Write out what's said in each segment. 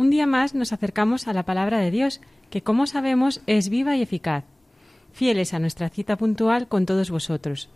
un día más nos acercamos a la palabra de Dios, que como sabemos es viva y eficaz. Fieles a nuestra cita puntual con todos vosotros.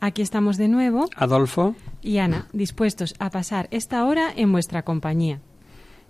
Aquí estamos de nuevo, Adolfo, y Ana, dispuestos a pasar esta hora en vuestra compañía.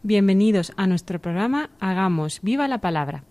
Bienvenidos a nuestro programa Hagamos viva la palabra.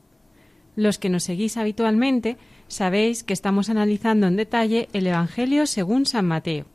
Los que nos seguís habitualmente sabéis que estamos analizando en detalle el Evangelio según San Mateo.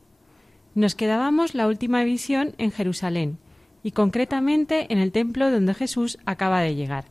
Nos quedábamos la última visión en Jerusalén y concretamente en el templo donde Jesús acaba de llegar.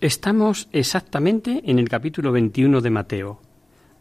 estamos exactamente en el capítulo 21 de Mateo.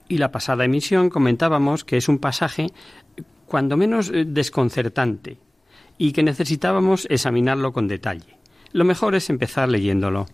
Y la pasada emisión comentábamos que es un pasaje cuando menos eh, desconcertante y que necesitábamos examinarlo con detalle. Lo mejor es empezar leyéndolo.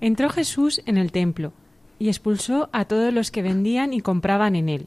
Entró Jesús en el templo y expulsó a todos los que vendían y compraban en él.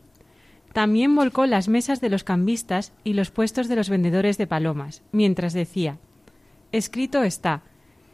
También volcó las mesas de los cambistas y los puestos de los vendedores de palomas, mientras decía Escrito está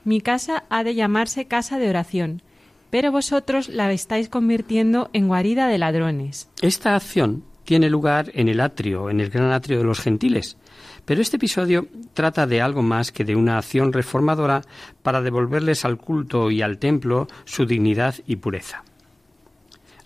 Mi casa ha de llamarse casa de oración, pero vosotros la estáis convirtiendo en guarida de ladrones. Esta acción tiene lugar en el atrio, en el gran atrio de los gentiles. Pero este episodio trata de algo más que de una acción reformadora para devolverles al culto y al templo su dignidad y pureza.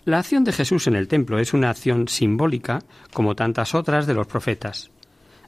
La acción de Jesús en el templo es una acción simbólica como tantas otras de los profetas.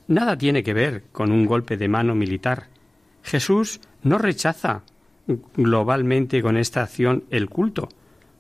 Nada tiene que ver con un golpe de mano militar. Jesús no rechaza globalmente con esta acción el culto,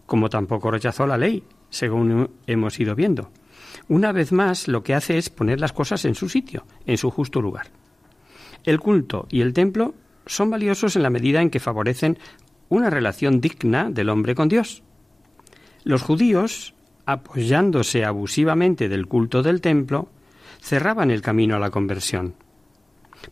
como tampoco rechazó la ley, según hemos ido viendo. Una vez más, lo que hace es poner las cosas en su sitio, en su justo lugar. El culto y el templo son valiosos en la medida en que favorecen una relación digna del hombre con Dios. Los judíos, apoyándose abusivamente del culto del templo, cerraban el camino a la conversión.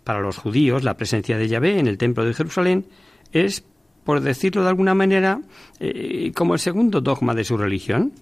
Para los judíos, la presencia de Yahvé en el templo de Jerusalén es, por decirlo de alguna manera, eh, como el segundo dogma de su religión.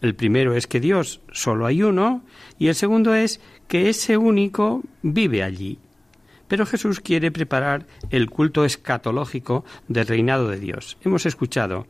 El primero es que Dios solo hay uno y el segundo es que ese único vive allí. Pero Jesús quiere preparar el culto escatológico del reinado de Dios. Hemos escuchado,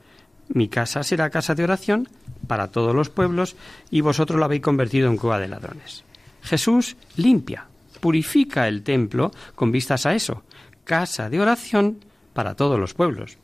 mi casa será casa de oración para todos los pueblos y vosotros la habéis convertido en cueva de ladrones. Jesús limpia, purifica el templo con vistas a eso, casa de oración para todos los pueblos,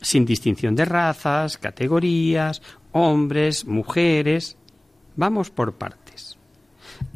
sin distinción de razas, categorías, hombres, mujeres. Vamos por partes.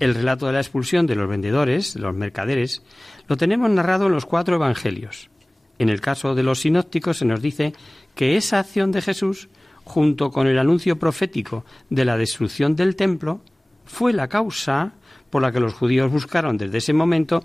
El relato de la expulsión de los vendedores, de los mercaderes, lo tenemos narrado en los cuatro evangelios. En el caso de los sinópticos se nos dice que esa acción de Jesús, junto con el anuncio profético de la destrucción del templo, fue la causa por la que los judíos buscaron desde ese momento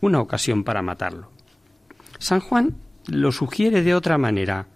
una ocasión para matarlo. San Juan lo sugiere de otra manera,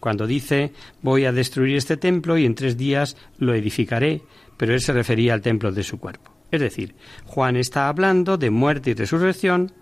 cuando dice voy a destruir este templo y en tres días lo edificaré, pero él se refería al templo de su cuerpo. Es decir, Juan está hablando de muerte y resurrección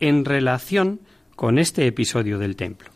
en relación con este episodio del templo.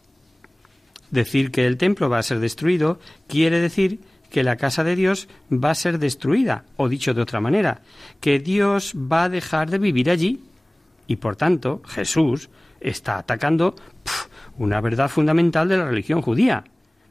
Decir que el templo va a ser destruido quiere decir que la casa de Dios va a ser destruida, o dicho de otra manera, que Dios va a dejar de vivir allí. Y por tanto, Jesús está atacando una verdad fundamental de la religión judía.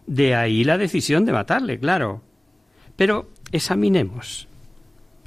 De ahí la decisión de matarle, claro. Pero examinemos.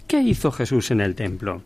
¿Qué hizo Jesús en el templo?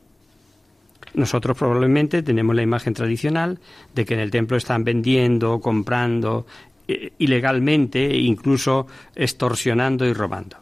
Nosotros probablemente tenemos la imagen tradicional de que en el templo están vendiendo, comprando eh, ilegalmente, incluso extorsionando y robando.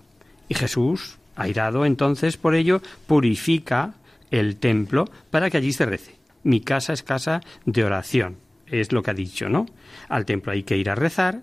Y Jesús, airado entonces por ello, purifica el templo para que allí se rece. Mi casa es casa de oración. es lo que ha dicho, ¿no? Al templo hay que ir a rezar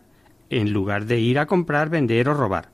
en lugar de ir a comprar, vender o robar.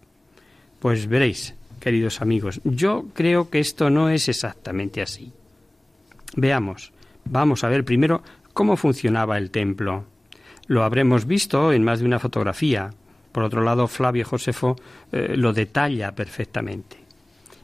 Pues veréis, queridos amigos, yo creo que esto no es exactamente así. Veamos, vamos a ver primero cómo funcionaba el templo. Lo habremos visto en más de una fotografía. Por otro lado, Flavio Josefo eh, lo detalla perfectamente.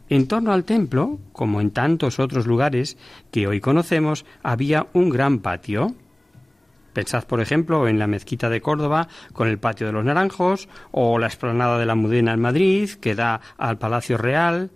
En torno al templo, como en tantos otros lugares que hoy conocemos, había un gran patio. Pensad, por ejemplo, en la mezquita de Córdoba con el patio de los Naranjos o la explanada de la Mudena en Madrid que da al Palacio Real.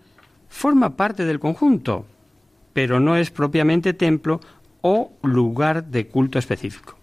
Forma parte del conjunto, pero no es propiamente templo o lugar de culto específico.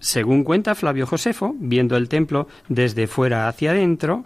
Según cuenta Flavio Josefo, viendo el templo desde fuera hacia adentro,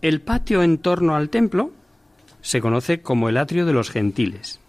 el patio en torno al templo se conoce como el atrio de los gentiles,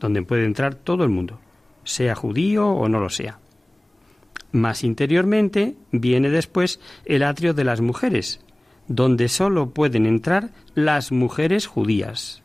donde puede entrar todo el mundo, sea judío o no lo sea. Más interiormente viene después el atrio de las mujeres, donde sólo pueden entrar las mujeres judías.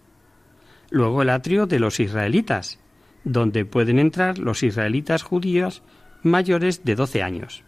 Luego el atrio de los israelitas, donde pueden entrar los israelitas judíos mayores de 12 años.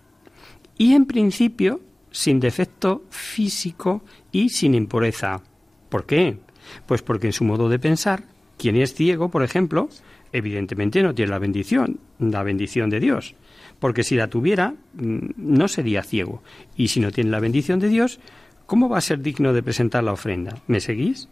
Y en principio sin defecto físico y sin impureza. ¿Por qué? Pues porque en su modo de pensar, quien es ciego, por ejemplo, evidentemente no tiene la bendición, la bendición de Dios. Porque si la tuviera, mm, no sería ciego. Y si no tiene la bendición de Dios, ¿cómo va a ser digno de presentar la ofrenda? ¿Me seguís?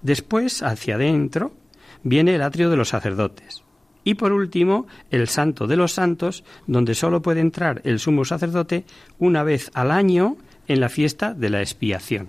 Después, hacia adentro, viene el atrio de los sacerdotes. Y por último, el santo de los santos, donde sólo puede entrar el sumo sacerdote una vez al año en la fiesta de la expiación.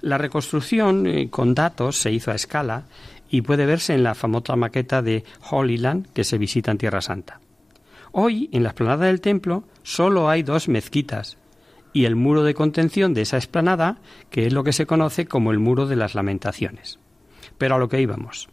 La reconstrucción eh, con datos se hizo a escala y puede verse en la famosa maqueta de Holy Land que se visita en Tierra Santa. Hoy, en la explanada del templo, solo hay dos mezquitas y el muro de contención de esa explanada, que es lo que se conoce como el muro de las lamentaciones. Pero a lo que íbamos.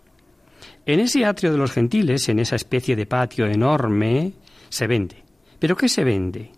En ese atrio de los gentiles, en esa especie de patio enorme, se vende. ¿Pero qué se vende?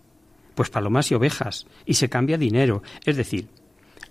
Pues palomas y ovejas, y se cambia dinero, es decir,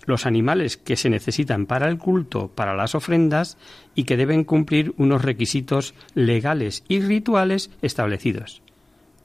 los animales que se necesitan para el culto, para las ofrendas, y que deben cumplir unos requisitos legales y rituales establecidos.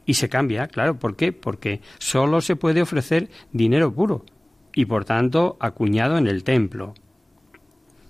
Y se cambia, claro, ¿por qué? Porque solo se puede ofrecer dinero puro, y por tanto acuñado en el templo.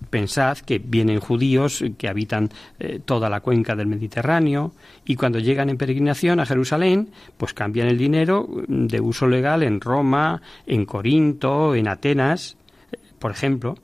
Pensad que vienen judíos que habitan eh, toda la cuenca del Mediterráneo y cuando llegan en peregrinación a Jerusalén, pues cambian el dinero mm, de uso legal en Roma, en Corinto, en Atenas, eh, por ejemplo,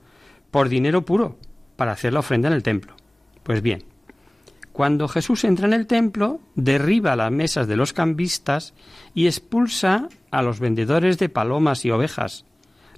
por dinero puro para hacer la ofrenda en el templo. Pues bien, cuando Jesús entra en el templo, derriba las mesas de los cambistas y expulsa a los vendedores de palomas y ovejas.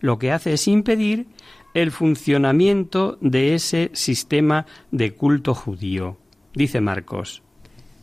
Lo que hace es impedir el funcionamiento de ese sistema de culto judío. Dice Marcos.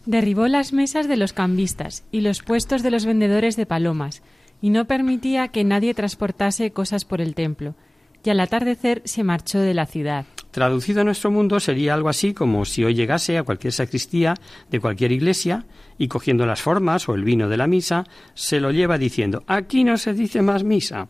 Derribó las mesas de los cambistas y los puestos de los vendedores de palomas, y no permitía que nadie transportase cosas por el templo, y al atardecer se marchó de la ciudad. Traducido a nuestro mundo sería algo así como si hoy llegase a cualquier sacristía de cualquier iglesia y cogiendo las formas o el vino de la misa, se lo lleva diciendo aquí no se dice más misa.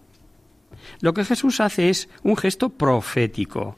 Lo que Jesús hace es un gesto profético,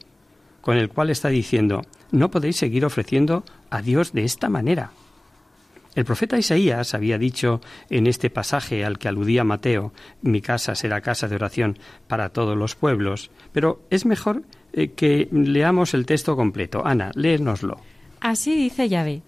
con el cual está diciendo, no podéis seguir ofreciendo a Dios de esta manera. El profeta Isaías había dicho en este pasaje al que aludía Mateo, mi casa será casa de oración para todos los pueblos, pero es mejor eh, que leamos el texto completo. Ana, léenoslo. Así dice Yahvé,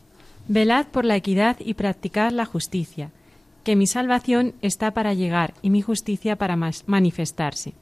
velad por la equidad y practicad la justicia que mi salvación está para llegar y mi justicia para manifestarse.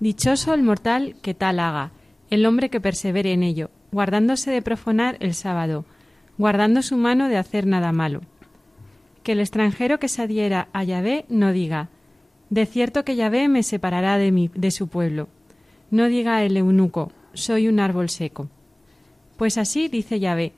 Dichoso el mortal que tal haga, el hombre que persevere en ello, guardándose de profanar el sábado, guardando su mano de hacer nada malo. Que el extranjero que se adhiera a Yahvé no diga, de cierto que Yahvé me separará de, mi, de su pueblo. No diga el eunuco, soy un árbol seco. Pues así dice Yahvé,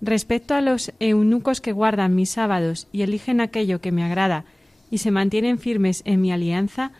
Respecto a los eunucos que guardan mis sábados y eligen aquello que me agrada y se mantienen firmes en mi alianza,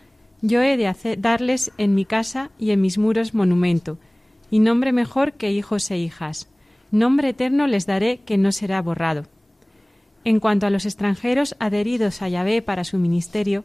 yo he de darles en mi casa y en mis muros monumento, y nombre mejor que hijos e hijas. Nombre eterno les daré que no será borrado. En cuanto a los extranjeros adheridos a Yahvé para su ministerio,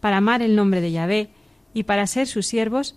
para amar el nombre de Yahvé y para ser sus siervos,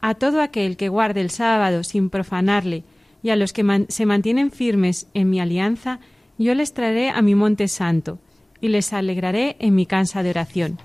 a todo aquel que guarde el sábado sin profanarle y a los que se mantienen firmes en mi alianza, Yo les traeré a mi monte santo, y les alegraré en mi casa de oración.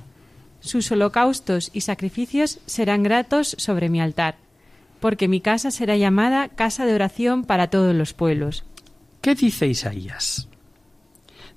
Sus holocaustos y sacrificios serán gratos sobre mi altar, porque mi casa será llamada casa de oración para todos los pueblos. ¿Qué dice Isaías?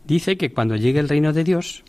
Dice que cuando llegue el reino de Dios,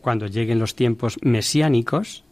cuando lleguen los tiempos mesiánicos,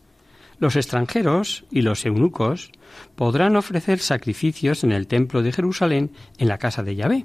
los extranjeros y los eunucos podrán ofrecer sacrificios en el templo de Jerusalén en la casa de Yahvé.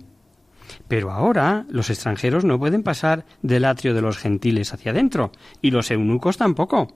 Pero ahora los extranjeros no pueden pasar del atrio de los gentiles hacia adentro, y los eunucos tampoco,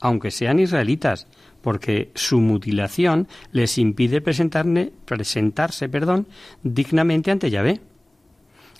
aunque sean israelitas, porque su mutilación les impide presentarse perdón, dignamente ante Yahvé.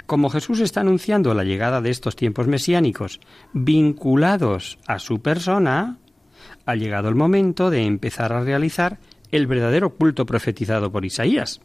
Como Jesús está anunciando la llegada de estos tiempos mesiánicos vinculados a su persona, ha llegado el momento de empezar a realizar el verdadero culto profetizado por Isaías.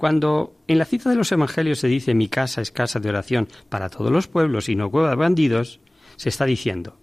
Cuando en la cita de los Evangelios se dice mi casa es casa de oración para todos los pueblos y no cueva de bandidos, se está diciendo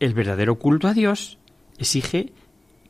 el verdadero culto a Dios exige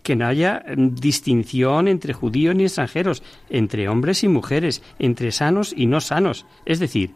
que no haya distinción entre judíos ni extranjeros, entre hombres y mujeres, entre sanos y no sanos, es decir,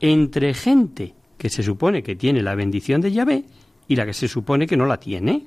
entre gente que se supone que tiene la bendición de Yahvé y la que se supone que no la tiene.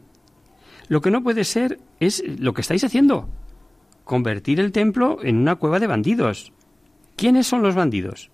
Lo que no puede ser es lo que estáis haciendo, convertir el templo en una cueva de bandidos. ¿Quiénes son los bandidos?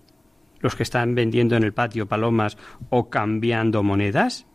¿Los que están vendiendo en el patio palomas o cambiando monedas?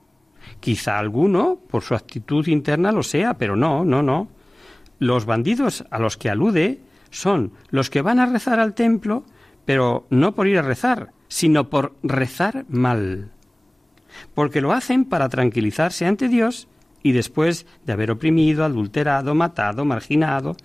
Quizá alguno, por su actitud interna, lo sea, pero no, no, no. Los bandidos a los que alude son los que van a rezar al templo, pero no por ir a rezar, sino por rezar mal. Porque lo hacen para tranquilizarse ante Dios y después de haber oprimido, adulterado, matado, marginado,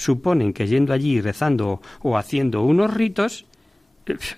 suponen que yendo allí rezando o haciendo unos ritos,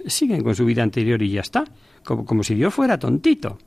siguen con su vida anterior y ya está, como, como si Dios fuera tontito.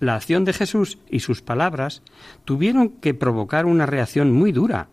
La acción de Jesús y sus palabras tuvieron que provocar una reacción muy dura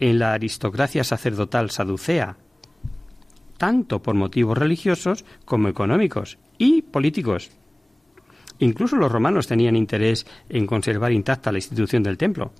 en la aristocracia sacerdotal saducea, tanto por motivos religiosos como económicos y políticos. Incluso los romanos tenían interés en conservar intacta la institución del templo,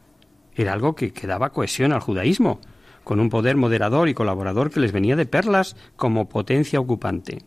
era algo que, que daba cohesión al judaísmo, con un poder moderador y colaborador que les venía de perlas como potencia ocupante.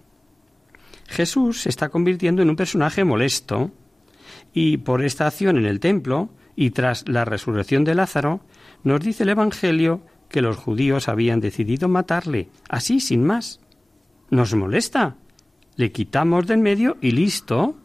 Jesús se está convirtiendo en un personaje molesto y por esta acción en el templo y tras la resurrección de Lázaro, nos dice el Evangelio que los judíos habían decidido matarle, así sin más. Nos molesta. Le quitamos del medio y listo.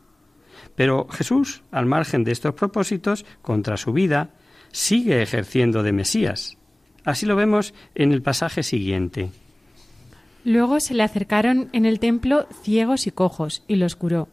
Pero Jesús, al margen de estos propósitos, contra su vida, sigue ejerciendo de Mesías. Así lo vemos en el pasaje siguiente. Luego se le acercaron en el templo ciegos y cojos, y los curó.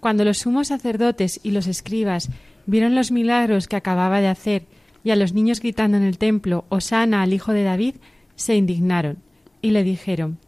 Cuando los sumos sacerdotes y los escribas vieron los milagros que acababa de hacer y a los niños gritando en el templo, Osana al hijo de David, se indignaron y le dijeron,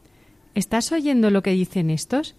¿Estás oyendo lo que dicen estos?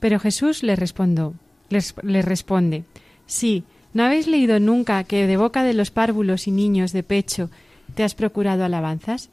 Pero Jesús les, respondió, les, responde, Sí, ¿No habéis leído nunca que de boca de los párvulos y niños de pecho te has procurado alabanzas?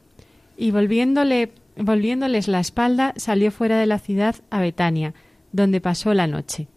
Y volviéndole, volviéndoles la espalda, salió fuera de la ciudad a Betania, donde pasó la noche.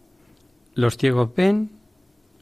Los ciegos ven,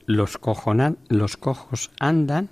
los, cojonan, los cojos andan.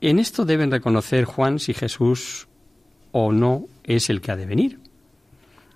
En esto deben reconocer Juan si Jesús o no es el que ha de venir.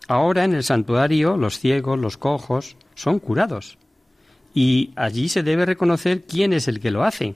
Ahora en el santuario los ciegos, los cojos son curados y allí se debe reconocer quién es el que lo hace.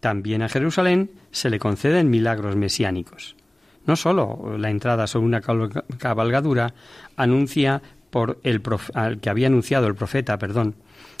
También a Jerusalén se le conceden milagros mesiánicos. No sólo la entrada sobre una cabalgadura anuncia por el que había anunciado el profeta, perdón,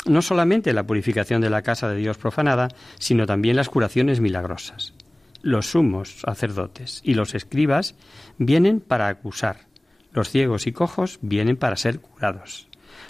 no solamente la purificación de la casa de Dios profanada, sino también las curaciones milagrosas. Los sumos sacerdotes y los escribas vienen para acusar, los ciegos y cojos vienen para ser curados.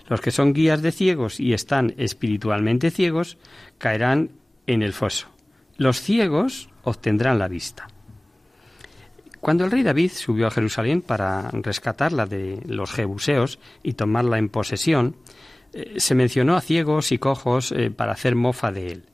Los que son guías de ciegos y están espiritualmente ciegos caerán en el foso. Los ciegos obtendrán la vista. Cuando el rey David subió a Jerusalén para rescatarla de los jebuseos y tomarla en posesión, eh, se mencionó a ciegos y cojos eh, para hacer mofa de él.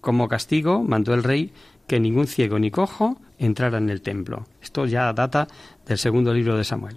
Como castigo mandó el rey que ningún ciego ni cojo entrara en el templo. Esto ya data del segundo libro de Samuel.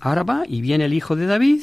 Ahora va y viene el hijo de David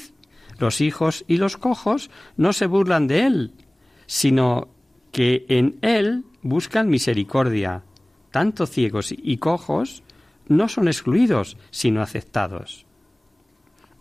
los hijos y los cojos no se burlan de él, sino que en él buscan misericordia. Tanto ciegos y cojos no son excluidos, sino aceptados.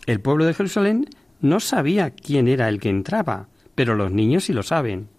El pueblo de Jerusalén no sabía quién era el que entraba, pero los niños sí lo saben.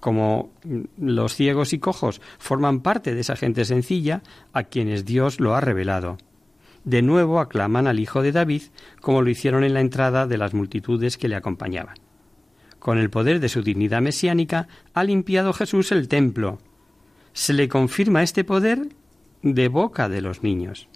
Como los ciegos y cojos forman parte de esa gente sencilla a quienes Dios lo ha revelado. De nuevo aclaman al Hijo de David, como lo hicieron en la entrada de las multitudes que le acompañaban. Con el poder de su dignidad mesiánica, ha limpiado Jesús el templo. Se le confirma este poder de boca de los niños.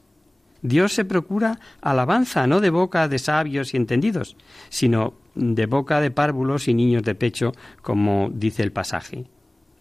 Dios se procura alabanza no de boca de sabios y entendidos, sino de boca de párvulos y niños de pecho, como dice el pasaje.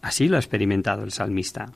Así lo ha experimentado el salmista.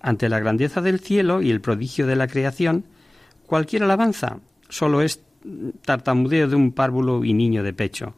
Ante la grandeza del cielo y el prodigio de la creación, cualquier alabanza solo es tartamudeo de un párvulo y niño de pecho,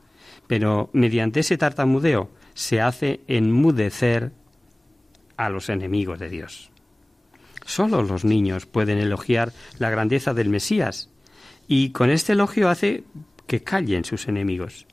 pero mediante ese tartamudeo se hace enmudecer a los enemigos de Dios. Solo los niños pueden elogiar la grandeza del Mesías, y con este elogio hace que callen sus enemigos.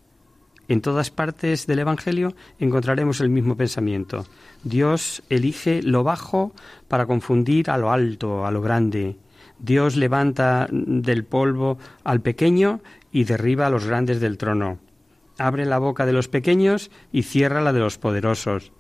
En todas partes del Evangelio encontraremos el mismo pensamiento. Dios elige lo bajo para confundir a lo alto, a lo grande. Dios levanta del polvo al pequeño y derriba a los grandes del trono. Abre la boca de los pequeños y cierra la de los poderosos.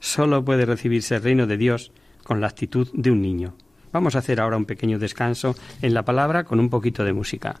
Solo puede recibirse el reino de Dios con la actitud de un niño. Vamos a hacer ahora un pequeño descanso en la palabra con un poquito de música.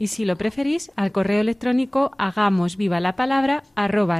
Y si lo preferís, al correo electrónico hagamos viva la palabra arroba.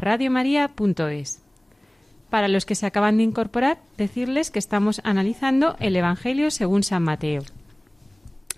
Para los que se acaban de incorporar, decirles que estamos analizando el Evangelio según San Mateo.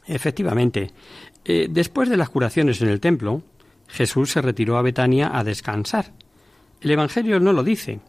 Efectivamente, eh, después de las curaciones en el templo, Jesús se retiró a Betania a descansar. El Evangelio no lo dice,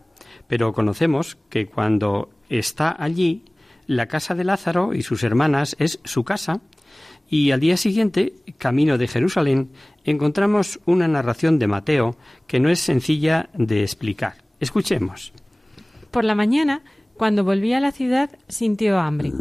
pero conocemos que cuando está allí, la casa de Lázaro y sus hermanas es su casa, y al día siguiente, camino de Jerusalén, encontramos una narración de Mateo que no es sencilla de explicar. Escuchemos. Por la mañana, cuando volvía a la ciudad, sintió hambre.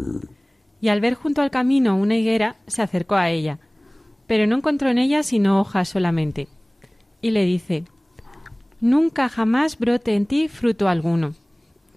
Y al ver junto al camino una higuera, se acercó a ella, pero no encontró en ella sino hojas solamente. Y le dice, Nunca jamás brote en ti fruto alguno.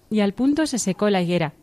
Y al punto se secó la higuera.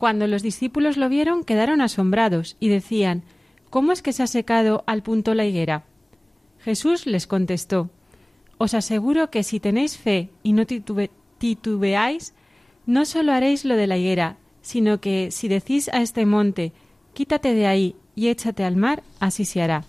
Cuando los discípulos lo vieron, quedaron asombrados y decían, ¿Cómo es que se ha secado al punto la higuera? Jesús les contestó, Os aseguro que si tenéis fe y no titubeáis, no solo haréis lo de la higuera, sino que si decís a este monte, quítate de ahí y échate al mar, así se hará.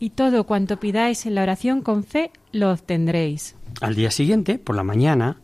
Y todo cuanto pidáis en la oración con fe, lo obtendréis. Al día siguiente, por la mañana,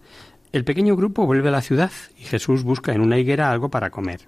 el pequeño grupo vuelve a la ciudad y Jesús busca en una higuera algo para comer.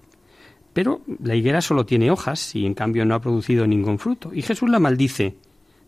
Pero la higuera solo tiene hojas y en cambio no ha producido ningún fruto. Y Jesús la maldice,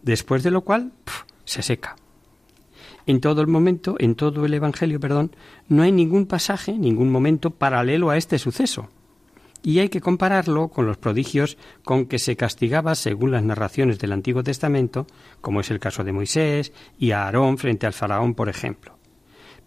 después de lo cual se seca. En todo el momento, en todo el Evangelio, perdón, no hay ningún pasaje, ningún momento paralelo a este suceso. Y hay que compararlo con los prodigios con que se castigaba según las narraciones del Antiguo Testamento, como es el caso de Moisés y a Aarón frente al faraón, por ejemplo.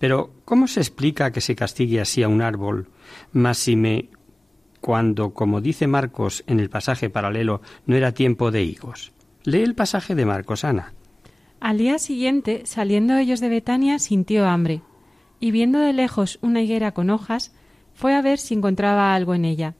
Pero, ¿cómo se explica que se castigue así a un árbol, me cuando, como dice Marcos en el pasaje paralelo, no era tiempo de higos? Lee el pasaje de Marcos, Ana. Al día siguiente, saliendo ellos de Betania, sintió hambre, y viendo de lejos una higuera con hojas, fue a ver si encontraba algo en ella.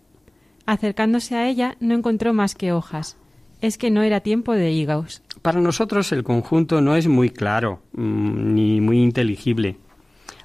Acercándose a ella, no encontró más que hojas. Es que no era tiempo de higos. Para nosotros el conjunto no es muy claro, mm, ni muy inteligible.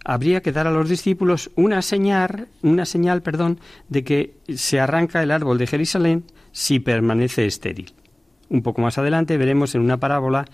Habría que dar a los discípulos una señal, una señal, perdón, de que se arranca el árbol de Jerusalén si permanece estéril. Un poco más adelante veremos en una parábola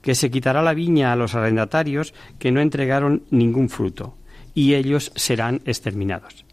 que se quitará la viña a los arrendatarios que no entregaron ningún fruto, y ellos serán exterminados.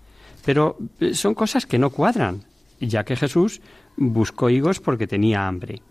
Pero eh, son cosas que no cuadran, ya que Jesús buscó higos porque tenía hambre.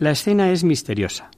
La escena es misteriosa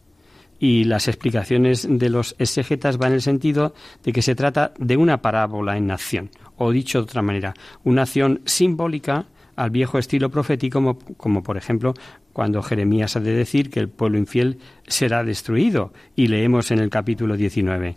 y las explicaciones de los exegetas van en el sentido de que se trata de una parábola en acción, o dicho de otra manera, una acción simbólica al viejo estilo profético, como, como, por ejemplo cuando Jeremías ha de decir que el pueblo infiel será destruido, y leemos en el capítulo 19.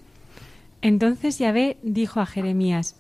Entonces Yahvé dijo a Jeremías,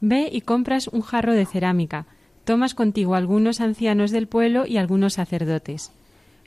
Ve y compras un jarro de cerámica, tomas contigo algunos ancianos del pueblo y algunos sacerdotes.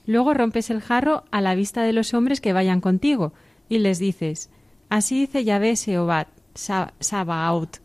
Luego rompes el jarro a la vista de los hombres que vayan contigo, y les dices, Así dice Yahvé Seobat, Sabaot,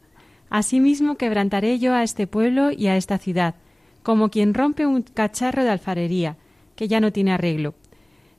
Asimismo quebrantaré yo a este pueblo y a esta ciudad, como quien rompe un cacharro de alfarería, que ya no tiene arreglo.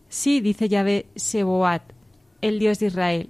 Sí, dice Yahvé Seboat, el Dios de Israel.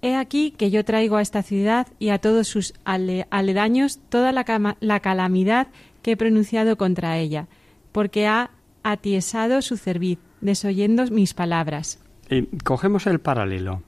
He aquí que yo traigo a esta ciudad y a todos sus aledaños toda la, la calamidad que he pronunciado contra ella, porque ha atiesado su cerviz, desoyendo mis palabras. Eh, cogemos el paralelo.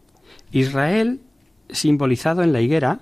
Israel, simbolizado en la higuera,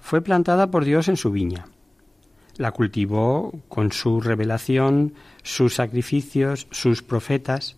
fue plantada por Dios en su viña la cultivó con su revelación, sus sacrificios, sus profetas.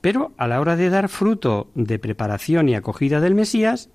Pero a la hora de dar fruto de preparación y acogida del Mesías,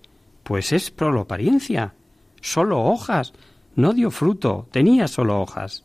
pues es solo apariencia, solo hojas, no dio fruto, tenía solo hojas.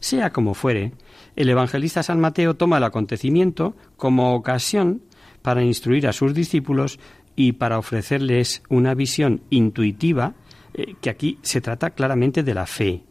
Sea como fuere, el evangelista San Mateo toma el acontecimiento como ocasión para instruir a sus discípulos y para ofrecerles una visión intuitiva, eh, que aquí se trata claramente de la fe,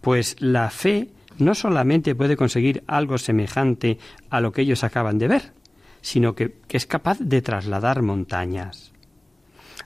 pues la fe no solamente puede conseguir algo semejante a lo que ellos acaban de ver, sino que, es capaz de trasladar montañas.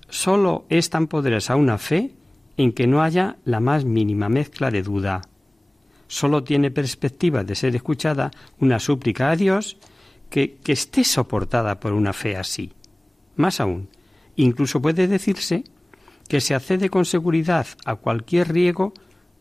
Solo es tan poderosa una fe en que no haya la más mínima mezcla de duda. Solo tiene perspectiva de ser escuchada una súplica a Dios que, que esté soportada por una fe así. Más aún, incluso puede decirse que se accede con seguridad a cualquier riego,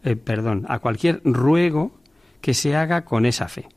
eh, perdón, a cualquier ruego que se haga con esa fe.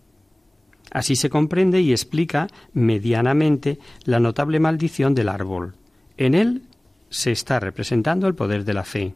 Así se comprende y explica medianamente la notable maldición del árbol. En él se está representando el poder de la fe.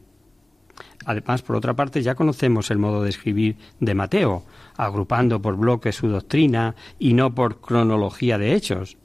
Además, por otra parte, ya conocemos el modo de escribir de Mateo, agrupando por bloques su doctrina y no por cronología de hechos.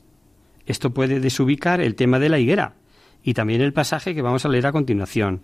Esto puede desubicar el tema de la higuera y también el pasaje que vamos a leer a continuación,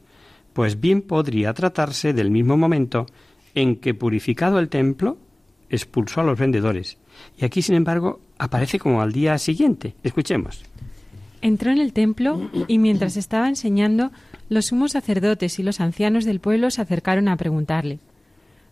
pues bien podría tratarse del mismo momento en que, purificado el templo, expulsó a los vendedores. Y aquí, sin embargo, aparece como al día siguiente. Escuchemos. Entró en el templo y mientras estaba enseñando, los sumos sacerdotes y los ancianos del pueblo se acercaron a preguntarle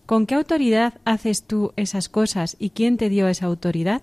¿Con qué autoridad haces tú esas cosas y quién te dio esa autoridad?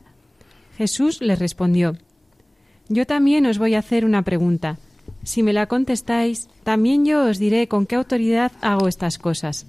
Jesús les respondió Yo también os voy a hacer una pregunta. Si me la contestáis, también yo os diré con qué autoridad hago estas cosas.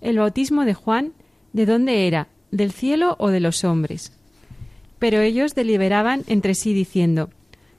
El bautismo de Juan, ¿de dónde era? ¿Del cielo o de los hombres? Pero ellos deliberaban entre sí diciendo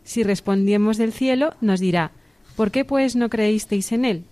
Si respondemos del cielo, nos dirá ¿Por qué pues no creísteis en él?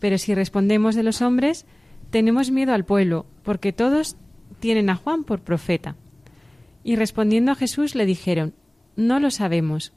Pero si respondemos de los hombres, tenemos miedo al pueblo, porque todos tienen a Juan por profeta. Y respondiendo a Jesús le dijeron, No lo sabemos.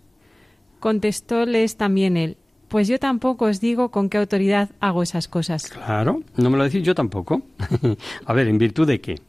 Contestóles también él, Pues yo tampoco os digo con qué autoridad hago esas cosas. Claro, no me lo decís yo tampoco. a ver, ¿en virtud de qué?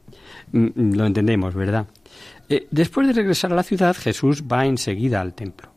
Mm, lo entendemos, ¿verdad? Eh, después de regresar a la ciudad, Jesús va enseguida al templo.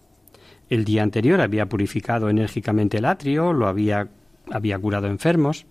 El día anterior había purificado enérgicamente el atrio, lo había, había curado enfermos,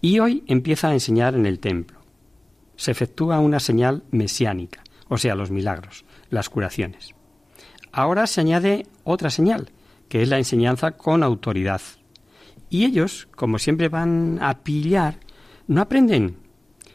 y hoy empieza a enseñar en el templo. Se efectúa una señal mesiánica, o sea, los milagros, las curaciones. Ahora se añade otra señal, que es la enseñanza con autoridad. Y ellos, como siempre van a pillar, no aprenden.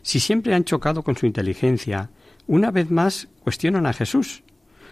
Si siempre han chocado con su inteligencia, una vez más cuestionan a Jesús.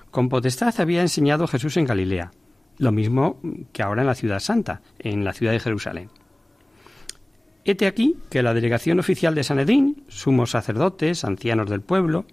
Con potestad había enseñado Jesús en Galilea lo mismo que ahora en la ciudad santa, en la ciudad de Jerusalén. Hete aquí que la delegación oficial de Sanedín, sumos sacerdotes, ancianos del pueblo,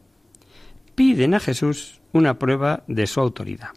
piden a Jesús una prueba de su autoridad.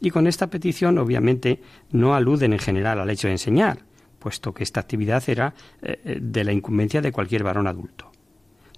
Y con esta petición, obviamente, no aluden en general al hecho de enseñar, puesto que esta actividad era eh, de la incumbencia de cualquier varón adulto.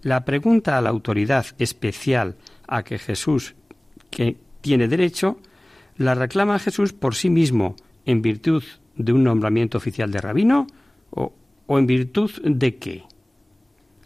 La pregunta a la autoridad especial a que Jesús que tiene derecho la reclama Jesús por sí mismo en virtud de un nombramiento oficial de rabino o, en virtud de qué.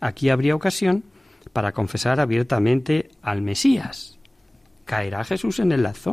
Aquí habría ocasión para confesar abiertamente al Mesías. ¿Caerá Jesús en el lazo?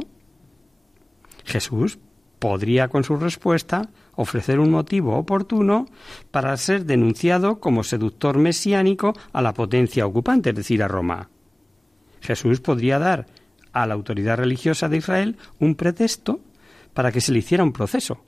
Jesús podría con su respuesta ofrecer un motivo oportuno para ser denunciado como seductor mesiánico a la potencia ocupante, es decir, a Roma. Jesús podría dar a la autoridad religiosa de Israel un pretexto para que se le hiciera un proceso,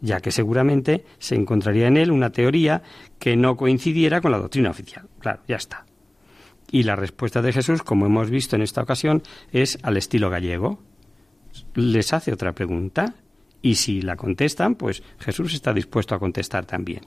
ya que seguramente se encontraría en él una teoría que no coincidiera con la doctrina oficial. Claro, ya está. Y la respuesta de Jesús, como hemos visto en esta ocasión, es al estilo gallego. Les hace otra pregunta y si la contestan, pues Jesús está dispuesto a contestar también.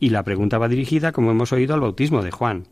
Y la pregunta va dirigida, como hemos oído, al bautismo de Juan.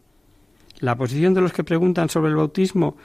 La posición de los que preguntan sobre el bautismo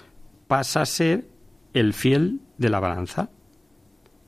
pasa a ser el fiel de la balanza.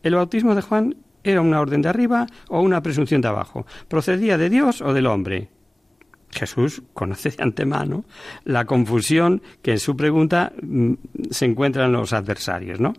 El bautismo de Juan era una orden de arriba o una presunción de abajo, procedía de Dios o del hombre. Jesús conoce de antemano la confusión que en su pregunta mm, se encuentran los adversarios, ¿no?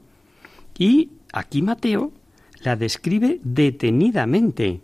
Y aquí Mateo la describe detenidamente.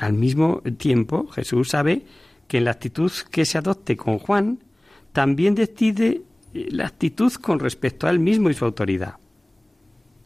Al mismo tiempo, Jesús sabe que en la actitud que se adopte con Juan, también decide la actitud con respecto a él mismo y su autoridad.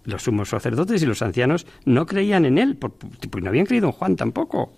Los sumos sacerdotes y los ancianos no creían en él, porque no habían creído en Juan tampoco,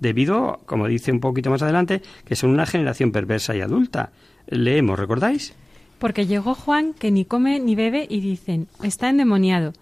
debido, como dice un poquito más adelante, que son una generación perversa y adulta. Leemos, ¿recordáis? Porque llegó Juan que ni come ni bebe y dicen, está endemoniado.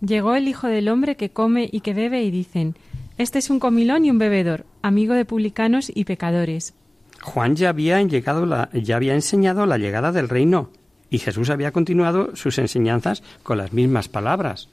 Llegó el Hijo del Hombre que come y que bebe y dicen, este es un comilón y un bebedor, amigo de publicanos y pecadores. Juan ya había, ya había enseñado la llegada del reino y Jesús había continuado sus enseñanzas con las mismas palabras.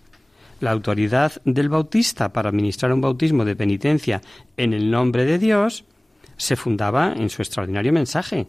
La autoridad del bautista para administrar un bautismo de penitencia en el nombre de Dios se fundaba en su extraordinario mensaje.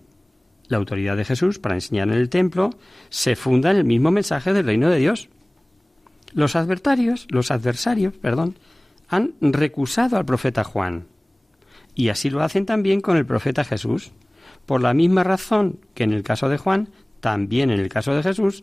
La autoridad de Jesús para enseñar en el templo se funda en el mismo mensaje del reino de Dios. Los adversarios, los adversarios, perdón, han recusado al profeta Juan. Y así lo hacen también con el profeta Jesús. Por la misma razón que en el caso de Juan, también en el caso de Jesús,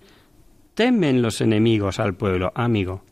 temen los enemigos al pueblo, amigo.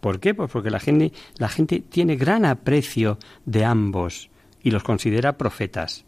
¿Por qué? Pues porque la gente, la gente tiene gran aprecio de ambos y los considera profetas.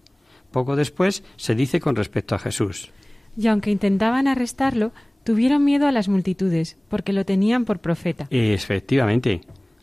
Poco después se dice con respecto a Jesús. Y aunque intentaban arrestarlo, tuvieron miedo a las multitudes, porque lo tenían por profeta. Efectivamente.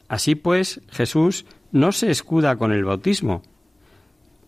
Así pues, Jesús no se escuda con el bautismo,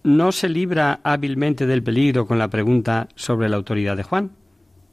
no se libra hábilmente del peligro con la pregunta sobre la autoridad de Juan.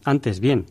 Antes bien,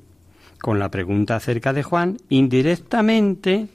con la pregunta acerca de Juan, indirectamente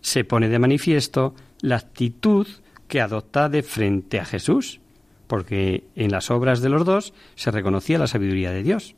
se pone de manifiesto la actitud que adopta de frente a Jesús, porque en las obras de los dos se reconocía la sabiduría de Dios.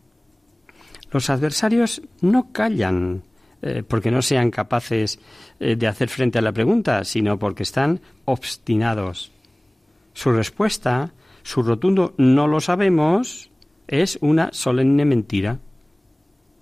Los adversarios no callan eh, porque no sean capaces eh, de hacer frente a la pregunta, sino porque están obstinados. Su respuesta, su rotundo no lo sabemos, es una solemne mentira.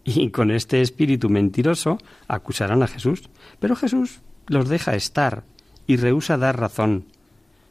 Y con este espíritu mentiroso acusarán a Jesús. Pero Jesús los deja estar y rehúsa dar razón.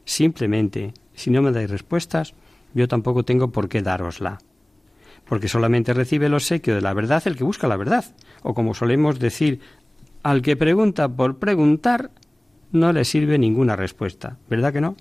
Simplemente, si no me dais respuestas, yo tampoco tengo por qué darosla. Porque solamente recibe el obsequio de la verdad el que busca la verdad. O como solemos decir, al que pregunta por preguntar, no le sirve ninguna respuesta. ¿Verdad que no?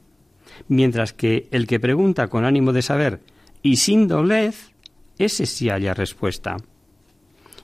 mientras que el que pregunta con ánimo de saber y sin doblez, ese sí haya respuesta.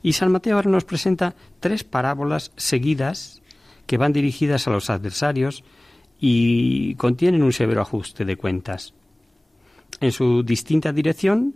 Y San Mateo ahora nos presenta tres parábolas seguidas que van dirigidas a los adversarios y contienen un severo ajuste de cuentas. En su distinta dirección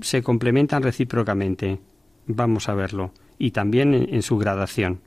se complementan recíprocamente. Vamos a verlo. Y también en, su gradación.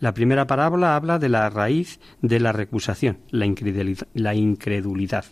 La primera parábola habla de la raíz de la recusación, la incredulidad.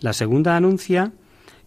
La segunda anuncia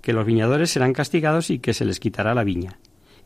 que los viñadores serán castigados y que se les quitará la viña.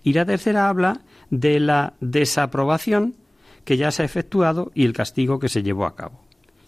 Y la tercera habla de la desaprobación que ya se ha efectuado y el castigo que se llevó a cabo.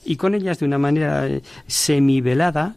Y con ellas, de una manera eh, semivelada,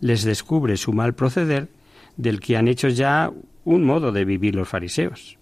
les descubre su mal proceder del que han hecho ya un modo de vivir los fariseos.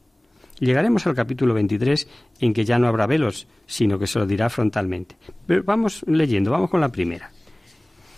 Llegaremos al capítulo 23 en que ya no habrá velos, sino que se lo dirá frontalmente. Pero vamos leyendo, vamos con la primera.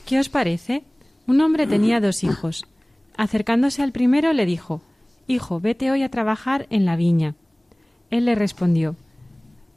¿Qué os parece? Un hombre tenía dos hijos. Acercándose al primero le dijo, Hijo, vete hoy a trabajar en la viña. Él le respondió,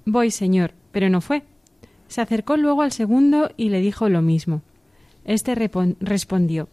Voy, señor, pero no fue. Se acercó luego al segundo y le dijo lo mismo. Este respondió,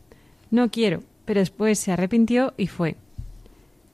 No quiero, pero después se arrepintió y fue.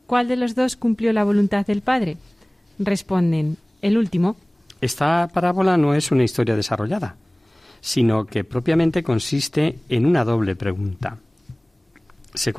¿Cuál de los dos cumplió la voluntad del Padre? Responden, el último. Esta parábola no es una historia desarrollada, sino que propiamente consiste en una doble pregunta. Se,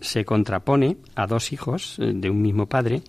se contrapone a dos hijos eh, de un mismo padre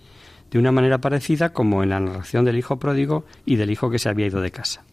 de una manera parecida como en la narración del hijo pródigo y del hijo que se había ido de casa.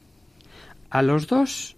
A los dos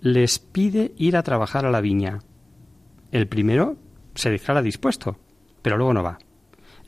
les pide ir a trabajar a la viña. El primero se declara dispuesto, pero luego no va.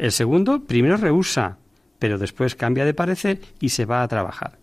El segundo primero rehúsa, pero después cambia de parecer y se va a trabajar.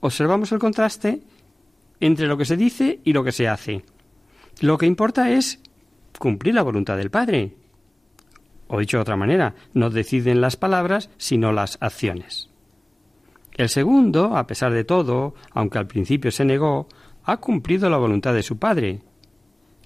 Observamos el contraste entre lo que se dice y lo que se hace. Lo que importa es cumplir la voluntad del Padre. O dicho de otra manera, no deciden las palabras, sino las acciones. El segundo, a pesar de todo, aunque al principio se negó, ha cumplido la voluntad de su Padre,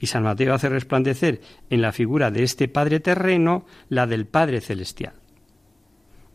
y San Mateo hace resplandecer en la figura de este Padre terreno la del Padre celestial.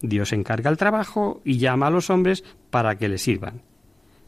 Dios encarga el trabajo y llama a los hombres para que le sirvan.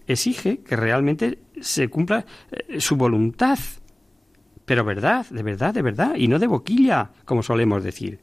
Exige que realmente se cumpla eh, su voluntad, pero verdad, de verdad, de verdad, y no de boquilla, como solemos decir.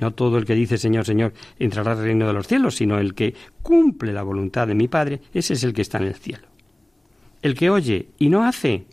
No todo el que dice Señor, Señor entrará al reino de los cielos, sino el que cumple la voluntad de mi Padre, ese es el que está en el cielo. El que oye y no hace,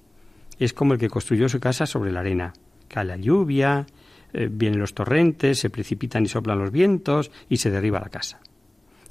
es como el que construyó su casa sobre la arena. Cae la lluvia, eh, vienen los torrentes, se precipitan y soplan los vientos y se derriba la casa.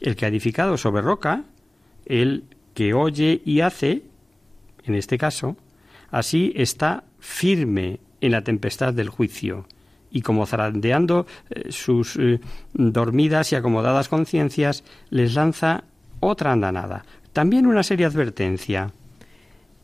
El que ha edificado sobre roca, el que oye y hace, en este caso, así está firme en la tempestad del juicio y como zarandeando eh, sus eh, dormidas y acomodadas conciencias, les lanza otra andanada. También una seria advertencia.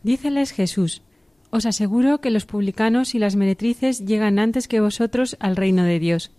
Díceles Jesús, Os aseguro que los publicanos y las meretrices llegan antes que vosotros al reino de Dios.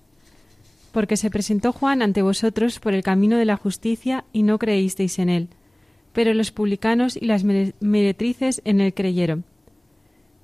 Porque se presentó Juan ante vosotros por el camino de la justicia y no creísteis en él, pero los publicanos y las meretrices en él creyeron.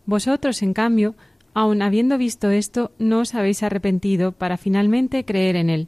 Vosotros, en cambio, aun habiendo visto esto, no os habéis arrepentido para finalmente creer en él.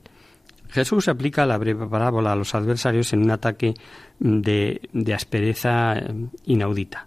Jesús aplica la breve parábola a los adversarios en un ataque de, de aspereza eh, inaudita.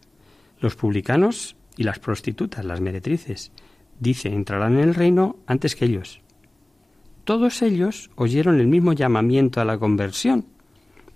Los publicanos y las prostitutas, las meretrices, dice, entrarán en el reino antes que ellos. Todos ellos oyeron el mismo llamamiento a la conversión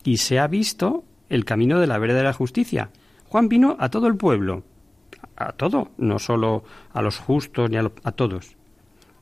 y se ha visto el camino de la verdadera justicia. Juan vino a todo el pueblo, a todo, no solo a los justos ni a, todos.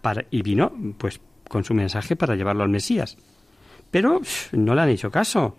Para, y vino, pues, con su mensaje para llevarlo al Mesías. Pero no le han hecho caso.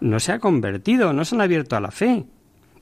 No se ha convertido, no se han abierto a la fe.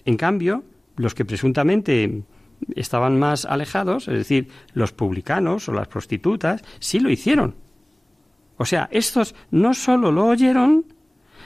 En cambio, los que presuntamente estaban más alejados, es decir, los publicanos o las prostitutas, sí lo hicieron. O sea, estos no solo lo oyeron,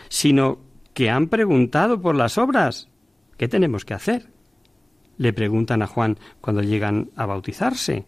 sino que han preguntado por las obras. ¿Qué tenemos que hacer? Le preguntan a Juan cuando llegan a bautizarse.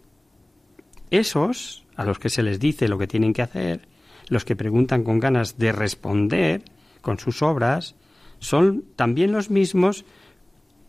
Esos, a los que se les dice lo que tienen que hacer, los que preguntan con ganas de responder con sus obras, son también los mismos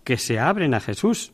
que se abren a Jesús,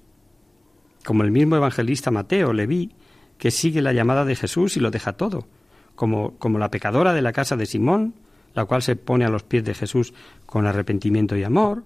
como el mismo evangelista Mateo, le vi, que sigue la llamada de Jesús y lo deja todo, como, como la pecadora de la casa de Simón, la cual se pone a los pies de Jesús con arrepentimiento y amor.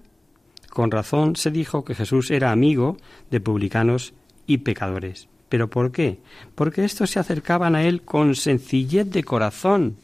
Con razón se dijo que Jesús era amigo de publicanos y pecadores. ¿Pero por qué? Porque estos se acercaban a él con sencillez de corazón.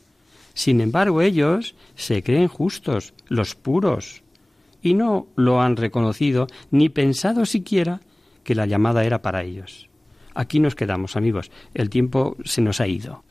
Sin embargo, ellos se creen justos, los puros, y no lo han reconocido ni pensado siquiera que la llamada era para ellos. Aquí nos quedamos, amigos. El tiempo se nos ha ido.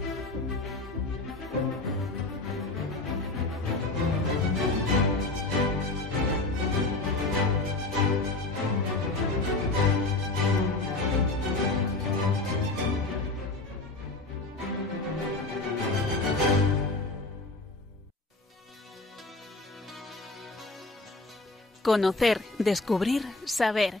Conocer, descubrir, saber.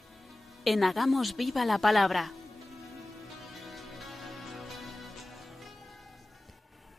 En Hagamos Viva la Palabra.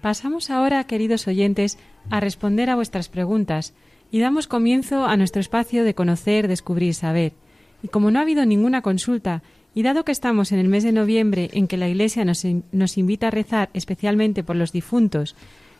Pasamos ahora, queridos oyentes, a responder a vuestras preguntas y damos comienzo a nuestro espacio de conocer, descubrir, saber. Y como no ha habido ninguna consulta, y dado que estamos en el mes de noviembre en que la Iglesia nos, nos invita a rezar especialmente por los difuntos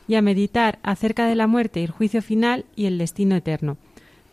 y a meditar acerca de la muerte y el juicio final y el destino eterno,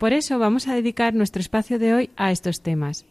por eso vamos a dedicar nuestro espacio de hoy a estos temas.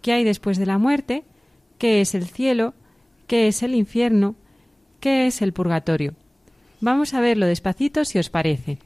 ¿Qué hay después de la muerte? ¿Qué es el cielo? ¿Qué es el infierno? ¿Qué es el purgatorio? Vamos a verlo despacito si os parece.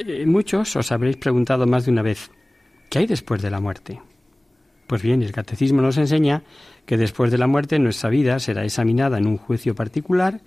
Eh, muchos os habréis preguntado más de una vez, ¿qué hay después de la muerte? Pues bien, el catecismo nos enseña que después de la muerte nuestra vida será examinada en un juicio particular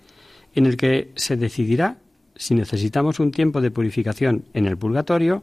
en el que se decidirá si necesitamos un tiempo de purificación en el purgatorio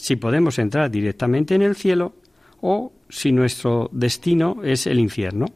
si podemos entrar directamente en el cielo o si nuestro destino es el infierno.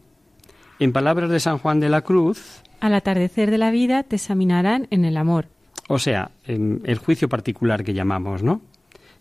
En palabras de San Juan de la Cruz, al atardecer de la vida te examinarán en el amor. O sea, en el juicio particular que llamamos, ¿no?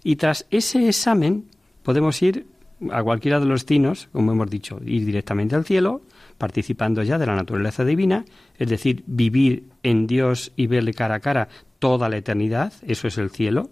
Y tras ese examen podemos ir a cualquiera de los destinos, como hemos dicho, ir directamente al cielo, participando ya de la naturaleza divina, es decir, vivir en Dios y verle cara a cara toda la eternidad, eso es el cielo,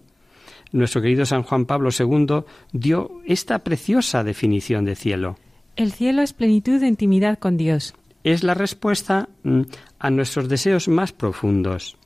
nuestro querido San Juan Pablo II dio esta preciosa definición de cielo. El cielo es plenitud de intimidad con Dios. Es la respuesta mm, a nuestros deseos más profundos.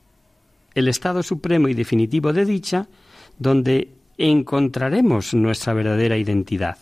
el estado supremo y definitivo de dicha, donde encontraremos nuestra verdadera identidad.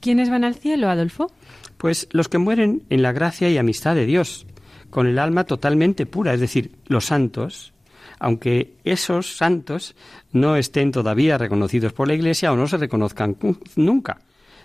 ¿Quiénes van al cielo, Adolfo? Pues los que mueren en la gracia y amistad de Dios, con el alma totalmente pura, es decir, los santos, aunque esos santos no estén todavía reconocidos por la Iglesia o no se reconozcan nunca.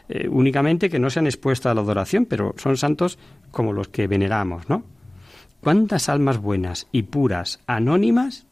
Eh, únicamente que no se han expuesto a la adoración, pero son santos como los que veneramos, ¿no? ¿Cuántas almas buenas y puras, anónimas,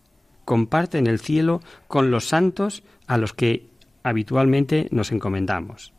comparten el cielo con los santos a los que habitualmente nos encomendamos?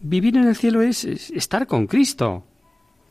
Vivir en el cielo es estar con Cristo.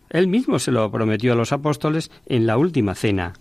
Él mismo se lo prometió a los apóstoles en la última cena.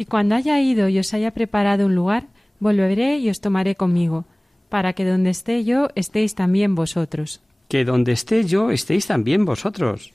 Y cuando haya ido y os haya preparado un lugar, volveré y os tomaré conmigo, para que donde esté yo estéis también vosotros. Que donde esté yo estéis también vosotros.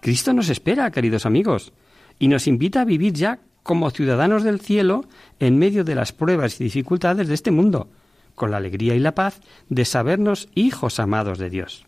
Cristo nos espera, queridos amigos, y nos invita a vivir ya como ciudadanos del cielo en medio de las pruebas y dificultades de este mundo, con la alegría y la paz de sabernos hijos amados de Dios.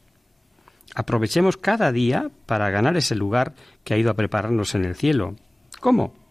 Aprovechemos cada día para ganar ese lugar que ha ido a prepararnos en el cielo. ¿Cómo?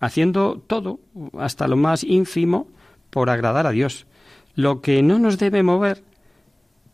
Haciendo todo, hasta lo más ínfimo, por agradar a Dios. Lo que no nos debe mover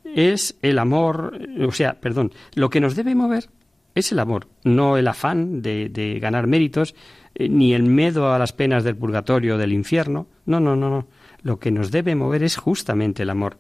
es el amor, o sea, perdón, lo que nos debe mover es el amor, no el afán de, ganar méritos, eh, ni el miedo a las penas del purgatorio o del infierno. No, no, no, no. Lo que nos debe mover es justamente el amor.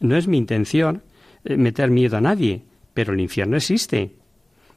No es mi intención eh, meter miedo a nadie, pero el infierno existe,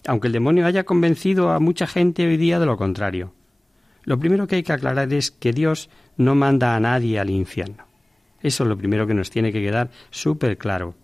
aunque el demonio haya convencido a mucha gente hoy día de lo contrario. Lo primero que hay que aclarar es que Dios no manda a nadie al infierno. Eso es lo primero que nos tiene que quedar súper claro.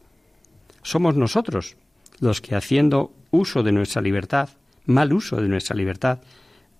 Somos nosotros los que haciendo uso de nuestra libertad, mal uso de nuestra libertad,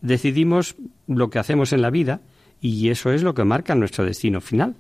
decidimos lo que hacemos en la vida y eso es lo que marca nuestro destino final.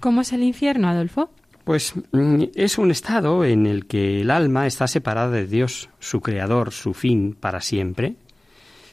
¿Cómo es el infierno, Adolfo? Pues mm, es un estado en el que el alma está separada de Dios, su creador, su fin para siempre.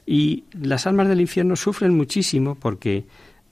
Y las almas del infierno sufren muchísimo porque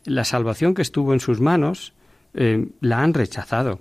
la salvación que estuvo en sus manos eh, la han rechazado.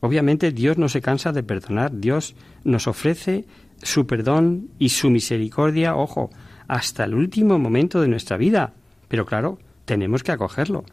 Obviamente Dios no se cansa de perdonar, Dios nos ofrece su perdón y su misericordia, ojo, hasta el último momento de nuestra vida. Pero claro, tenemos que acogerlo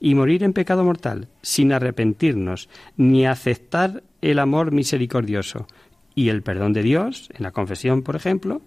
y morir en pecado mortal sin arrepentirnos ni aceptar el amor misericordioso y el perdón de Dios, en la confesión, por ejemplo,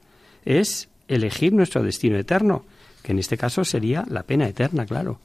es elegir nuestro destino eterno, que en este caso sería la pena eterna, claro.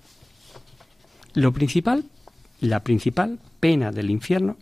Lo principal, la principal pena del infierno,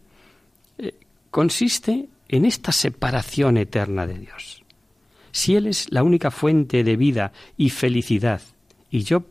eh, consiste en esta separación eterna de Dios. Si Él es la única fuente de vida y felicidad, y yo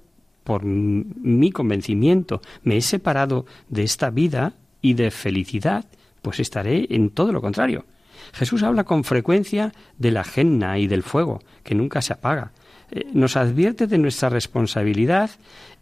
por mi convencimiento me he separado de esta vida y de felicidad, pues estaré en todo lo contrario. Jesús habla con frecuencia de la genna y del fuego, que nunca se apaga. Eh, nos advierte de nuestra responsabilidad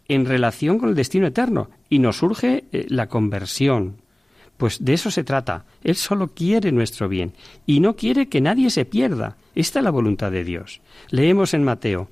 en relación con el destino eterno y nos surge eh, la conversión. Pues de eso se trata. Él solo quiere nuestro bien y no quiere que nadie se pierda. Esta es la voluntad de Dios. Leemos en Mateo.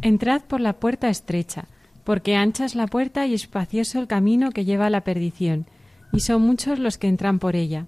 Entrad por la puerta estrecha porque ancha es la puerta y espacioso el camino que lleva a la perdición, y son muchos los que entran por ella.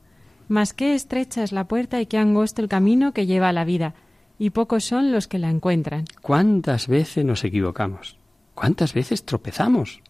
Mas qué estrecha es la puerta y qué angosto el camino que lleva a la vida, y pocos son los que la encuentran. ¿Cuántas veces nos equivocamos? ¿Cuántas veces tropezamos?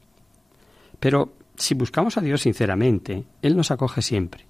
Pero si buscamos a Dios sinceramente, Él nos acoge siempre.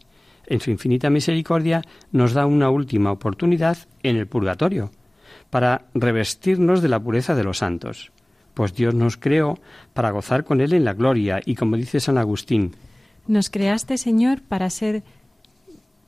En su infinita misericordia nos da una última oportunidad en el purgatorio, para revestirnos de la pureza de los santos pues Dios nos creó para gozar con Él en la gloria y como dice San Agustín. Nos creaste, Señor, para ser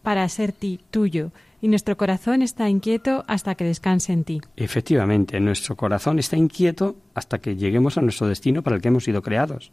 para ser ti, tuyo, y nuestro corazón está inquieto hasta que descanse en ti. Efectivamente, nuestro corazón está inquieto hasta que lleguemos a nuestro destino para el que hemos sido creados.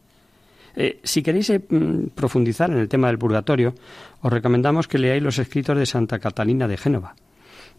Eh, si queréis eh, mm, profundizar en el tema del purgatorio, os recomendamos que leáis los escritos de Santa Catalina de Génova.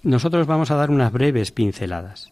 Nosotros vamos a dar unas breves pinceladas.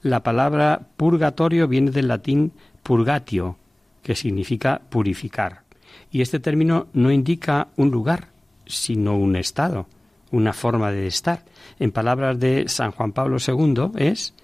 La palabra purgatorio viene del latín purgatio, que significa purificar. Y este término no indica un lugar, sino un estado, una forma de estar. En palabras de San Juan Pablo II es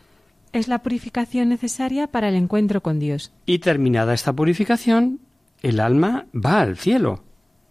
es la purificación necesaria para el encuentro con Dios. Y terminada esta purificación, el alma va al cielo.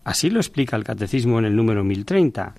Así lo explica el Catecismo en el número 1030.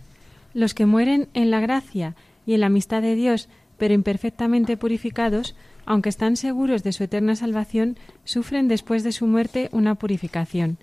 Los que mueren en la gracia y en la amistad de Dios pero imperfectamente purificados, aunque están seguros de su eterna salvación, sufren después de su muerte una purificación,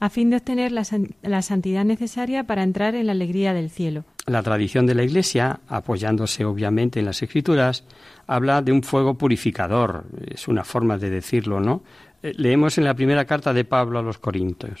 a fin de obtener la, la, santidad necesaria para entrar en la alegría del cielo. La tradición de la Iglesia, apoyándose obviamente en las Escrituras, habla de un fuego purificador, es una forma de decirlo, ¿no? Eh, leemos en la primera carta de Pablo a los Corintios.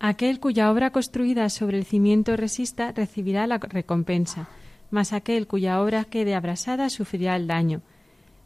Aquel cuya obra construida sobre el cimiento resista recibirá la recompensa, mas aquel cuya obra quede abrasada sufrirá el daño.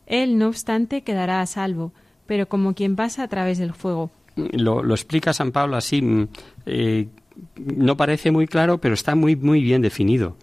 Él, no obstante, quedará a salvo, pero como quien pasa a través del fuego. Lo, explica San Pablo así. Mm, eh, no parece muy claro, pero está muy, muy bien definido.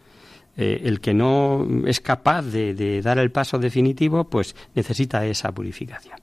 Eh, el que no es capaz de, dar el paso definitivo, pues necesita esa purificación.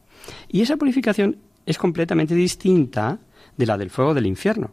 Y esa purificación es completamente distinta de la del fuego del infierno.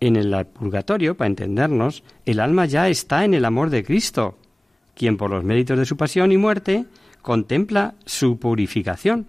En el purgatorio, para entendernos, el alma ya está en el amor de Cristo, quien por los méritos de su pasión y muerte contempla su purificación.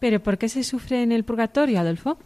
¿Pero por qué se sufre en el purgatorio, Adolfo?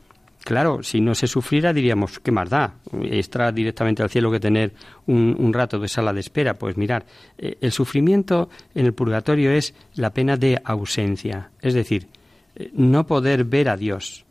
Claro, si no se sufriera diríamos, ¿qué más da? Extra directamente al cielo que tener un, rato de sala de espera. Pues mirar, eh, el sufrimiento en el purgatorio es la pena de ausencia, es decir, eh, no poder ver a Dios.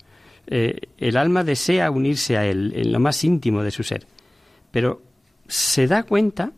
Eh, el alma desea unirse a Él en lo más íntimo de su ser, pero se da cuenta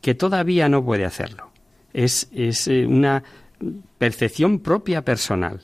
que todavía no puede hacerlo es, es una percepción propia personal.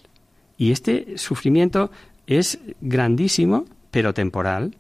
Y este sufrimiento es grandísimo, pero temporal.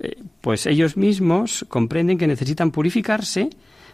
Eh, pues ellos mismos comprenden que necesitan purificarse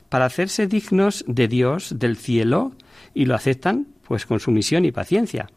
para hacerse dignos de Dios, del cielo, y lo aceptan pues con sumisión y paciencia.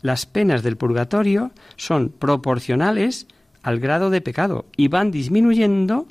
Las penas del purgatorio son proporcionales al grado de pecado y van disminuyendo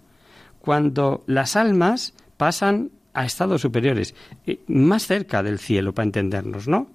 cuando las almas pasan a estados superiores, eh, más cerca del cielo, para entendernos, ¿no?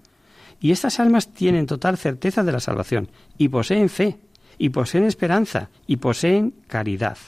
Y estas almas tienen total certeza de la salvación, y poseen fe, y poseen esperanza, y poseen caridad.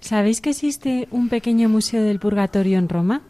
¿Sabéis que existe un pequeño museo del purgatorio en Roma?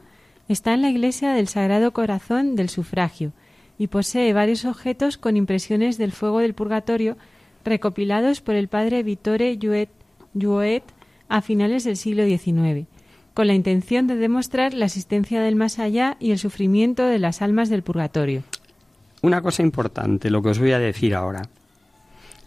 Está en la iglesia del Sagrado Corazón del Sufragio, y posee varios objetos con impresiones del fuego del purgatorio recopilados por el padre Vittore Juet a finales del siglo XIX con la intención de demostrar la existencia del más allá y el sufrimiento de las almas del purgatorio. Una cosa importante, lo que os voy a decir ahora.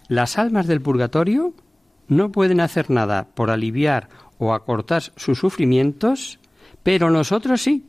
Las almas del purgatorio no pueden hacer nada por aliviar o acortar sus sufrimientos, pero nosotros sí.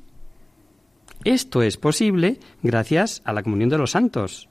Esto es posible gracias a la comunión de los santos,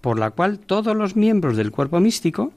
por la cual todos los miembros del cuerpo místico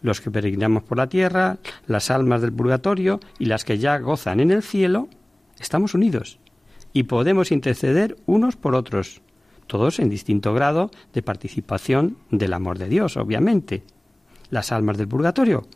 los que peregrinamos por la tierra, las almas del purgatorio y las que ya gozan en el cielo, estamos unidos y podemos interceder unos por otros, todos en distinto grado de participación del amor de Dios, obviamente. Las almas del purgatorio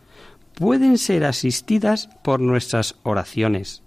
pueden ser asistidas por nuestras oraciones.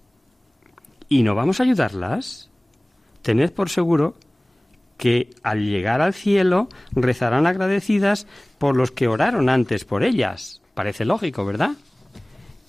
¿Y no vamos a ayudarlas? Tened por seguro que al llegar al cielo rezarán agradecidas por los que oraron antes por ellas. Parece lógico, ¿verdad?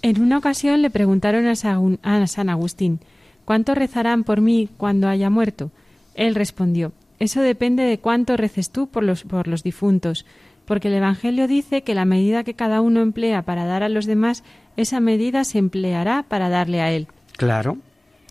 En una ocasión le preguntaron a San Agustín, ¿cuánto rezarán por mí cuando haya muerto? Él respondió, eso depende de cuánto reces tú por los, por los difuntos, porque el Evangelio dice que la medida que cada uno emplea para dar a los demás, esa medida se empleará para darle a él. Claro,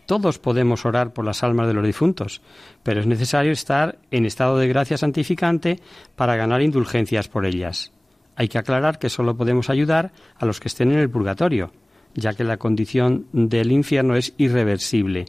todos podemos orar por las almas de los difuntos, pero es necesario estar en estado de gracia santificante para ganar indulgencias por ellas. Hay que aclarar que solo podemos ayudar a los que estén en el purgatorio, ya que la condición del infierno es irreversible.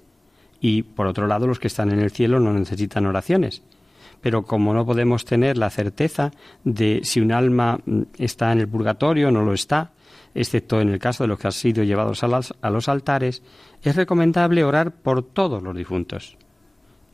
Y, por otro lado, los que están en el cielo no necesitan oraciones. Pero como no podemos tener la certeza de si un alma mm, está en el purgatorio o no lo está, excepto en el caso de los que han sido llevados a, los altares, es recomendable orar por todos los difuntos.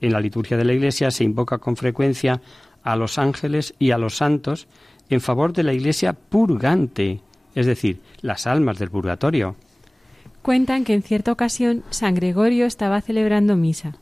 En la liturgia de la Iglesia se invoca con frecuencia a los ángeles y a los santos en favor de la Iglesia purgante, es decir, las almas del purgatorio. Cuentan que en cierta ocasión San Gregorio estaba celebrando misa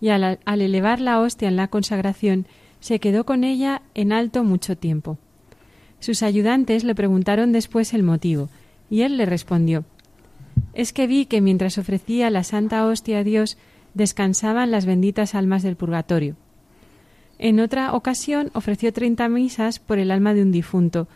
y al, al elevar la hostia en la consagración se quedó con ella en alto mucho tiempo. Sus ayudantes le preguntaron después el motivo, y él le respondió Es que vi que mientras ofrecía la santa hostia a Dios, descansaban las benditas almas del purgatorio. En otra ocasión ofreció treinta misas por el alma de un difunto,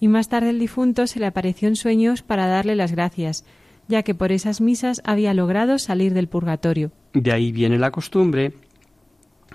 y más tarde el difunto se le apareció en sueños para darle las gracias, ya que por esas misas había logrado salir del purgatorio. De ahí viene la costumbre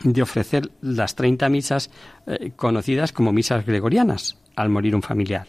de ofrecer las 30 misas eh, conocidas como misas gregorianas al morir un familiar.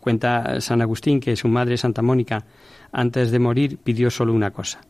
Cuenta San Agustín que su madre Santa Mónica, antes de morir, pidió solo una cosa,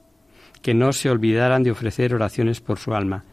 que no se olvidaran de ofrecer oraciones por su alma.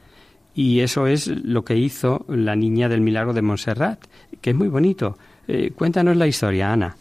Y eso es lo que hizo la niña del milagro de Montserrat, que es muy bonito. Eh, cuéntanos la historia, Ana.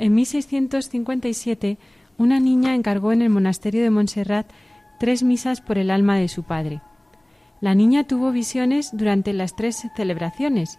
En 1657, una niña encargó en el monasterio de Montserrat tres misas por el alma de su padre. La niña tuvo visiones durante las tres celebraciones.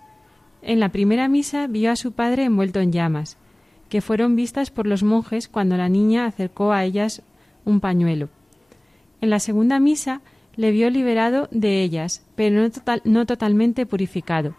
En la primera misa vio a su padre envuelto en llamas, que fueron vistas por los monjes cuando la niña acercó a ellas un pañuelo. En la segunda misa le vio liberado de ellas, pero no, no totalmente purificado.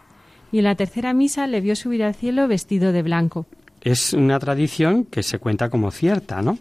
Y en la tercera misa le vio subir al cielo vestido de blanco. Es una tradición que se cuenta como cierta, ¿no?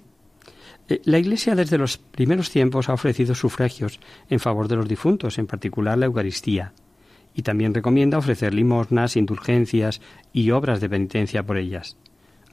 Eh, la Iglesia desde los primeros tiempos ha ofrecido sufragios en favor de los difuntos, en particular la Eucaristía, y también recomienda ofrecer limosnas, indulgencias y obras de penitencia por ellas,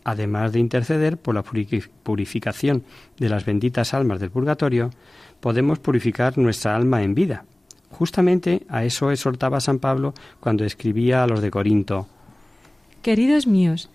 además de interceder por la purificación de las benditas almas del purgatorio, podemos purificar nuestra alma en vida. Justamente a eso exhortaba San Pablo cuando escribía a los de Corinto. Queridos míos,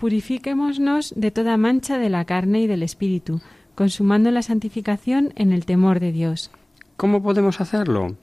purifiquémonos de toda mancha de la carne y del espíritu, consumando la santificación en el temor de Dios. ¿Cómo podemos hacerlo?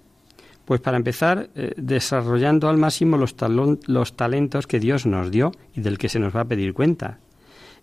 Pues para empezar, eh, desarrollando al máximo los, talentos que Dios nos dio y del que se nos va a pedir cuenta.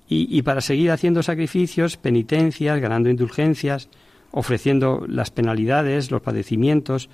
Y para seguir haciendo sacrificios, penitencias, ganando indulgencias, ofreciendo las penalidades, los padecimientos,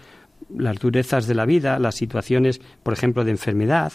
las durezas de la vida, las situaciones, por ejemplo, de enfermedad,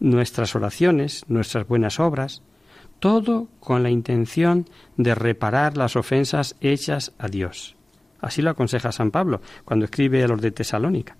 nuestras oraciones, nuestras buenas obras, todo con la intención de reparar las ofensas hechas a Dios. Así lo aconseja San Pablo cuando escribe a los de Tesalónica.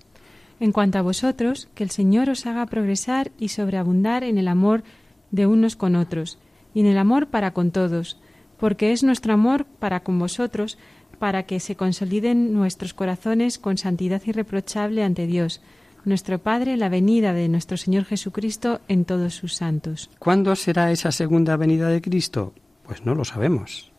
En cuanto a vosotros, que el Señor os haga progresar y sobreabundar en el amor de unos con otros, y en el amor para con todos, porque es nuestro amor para con vosotros, para que se consoliden nuestros corazones con santidad irreprochable ante Dios, nuestro Padre la venida de nuestro Señor Jesucristo en todos sus santos. ¿Cuándo será esa segunda venida de Cristo? Pues no lo sabemos.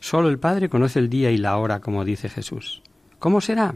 Solo el Padre conoce el día y la hora, como dice Jesús. ¿Cómo será?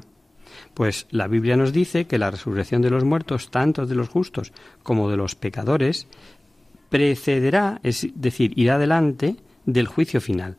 Pues la Biblia nos dice que la resurrección de los muertos, tanto de los justos como de los pecadores, precederá, es decir, irá delante del juicio final.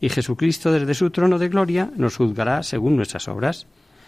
Y Jesucristo desde su trono de gloria nos juzgará según nuestras obras.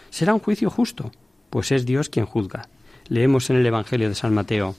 Será un juicio justo, pues es Dios quien juzga. Leemos en el Evangelio de San Mateo.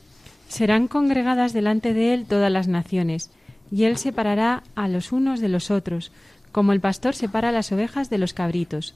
Serán congregadas delante de él todas las naciones, y él separará a los unos de los otros, como el pastor separa las ovejas de los cabritos.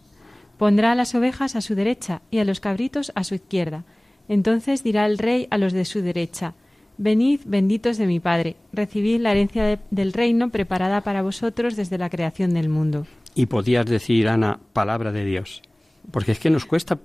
Pondrá a las ovejas a su derecha y a los cabritos a su izquierda. Entonces dirá el rey a los de su derecha, Venid, benditos de mi Padre, recibid la herencia del reino preparada para vosotros desde la creación del mundo. Y podías decir, Ana, palabra de Dios, porque es que nos cuesta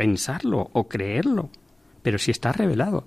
pensarlo o creerlo, pero si está revelado.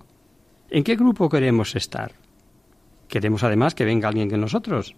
¿En qué grupo queremos estar? ¿Queremos además que venga alguien que nosotros?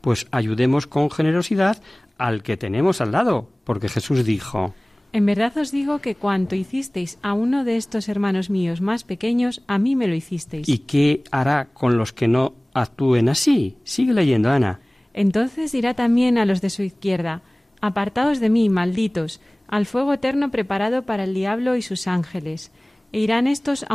Pues ayudemos con generosidad al que tenemos al lado, porque Jesús dijo, En verdad os digo que cuanto hicisteis a uno de estos hermanos míos más pequeños, a mí me lo hicisteis. ¿Y qué hará con los que no actúen así? Sigue leyendo, Ana. Entonces dirá también a los de su izquierda, Apartaos de mí, malditos, al fuego eterno preparado para el diablo y sus ángeles. E irán estos a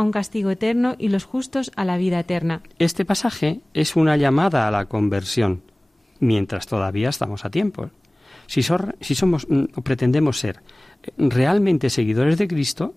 un castigo eterno y los justos a la vida eterna. Este pasaje es una llamada a la conversión, mientras todavía estamos a tiempo. Si, si somos mm, o pretendemos ser eh, realmente seguidores de Cristo,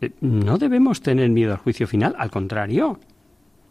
eh, no debemos tener miedo al juicio final, al contrario.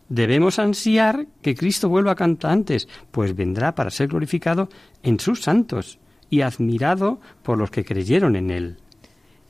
Debemos ansiar que Cristo vuelva a antes, pues vendrá para ser glorificado en sus santos y admirado por los que creyeron en él.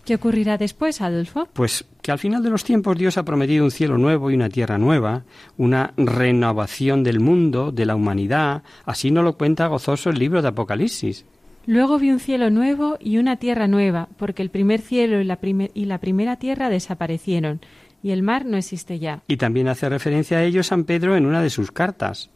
¿Qué ocurrirá después, Adolfo? Pues que al final de los tiempos Dios ha prometido un cielo nuevo y una tierra nueva, una renovación del mundo, de la humanidad. Así nos lo cuenta gozoso el libro de Apocalipsis. Luego vi un cielo nuevo y una tierra nueva, porque el primer cielo y la, y la primera tierra desaparecieron, y el mar no existe ya. Y también hace referencia a ello San Pedro en una de sus cartas.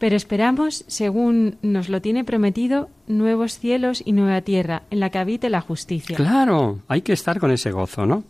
Pero esperamos, según nos lo tiene prometido, nuevos cielos y nueva tierra, en la que habite la justicia. Claro, hay que estar con ese gozo, ¿no?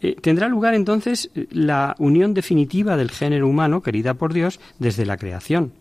Eh, tendrá lugar entonces la unión definitiva del género humano, querida por Dios, desde la creación.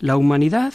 La humanidad,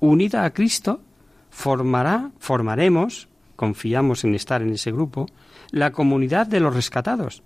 unida a Cristo, formará, formaremos, confiamos en estar en ese grupo, la comunidad de los rescatados,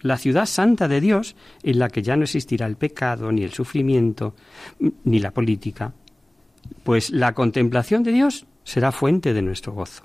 la ciudad santa de Dios en la que ya no existirá el pecado, ni el sufrimiento, ni la política. Pues la contemplación de Dios será fuente de nuestro gozo.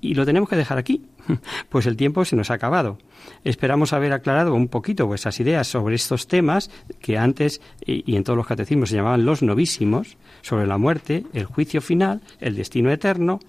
Y lo tenemos que dejar aquí, pues el tiempo se nos ha acabado. Esperamos haber aclarado un poquito vuestras ideas sobre estos temas que antes y en todos los catecismos se llamaban los novísimos, sobre la muerte, el juicio final, el destino eterno,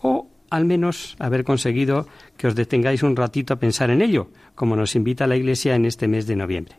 o al menos haber conseguido que os detengáis un ratito a pensar en ello, como nos invita la Iglesia en este mes de noviembre.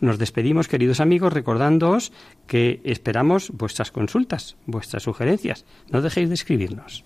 Nos despedimos, queridos amigos, recordándoos que esperamos vuestras consultas, vuestras sugerencias. No dejéis de escribirnos.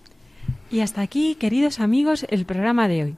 Y hasta aquí, queridos amigos, el programa de hoy.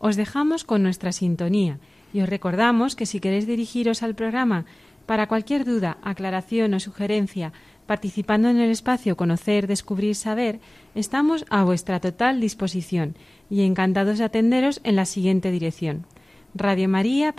Os dejamos con nuestra sintonía y os recordamos que si queréis dirigiros al programa para cualquier duda, aclaración o sugerencia, participando en el espacio Conocer, Descubrir, Saber, estamos a vuestra total disposición y encantados de atenderos en la siguiente dirección. Radio María,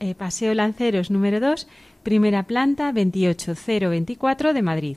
eh, Paseo Lanceros número 2, primera planta 28024 de Madrid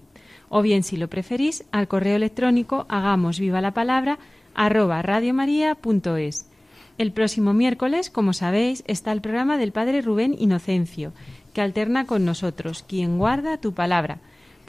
o bien, si lo preferís, al correo electrónico hagamos viva la palabra arroba radiomaria.es. El próximo miércoles, como sabéis, está el programa del Padre Rubén Inocencio, que alterna con nosotros, quien guarda tu palabra.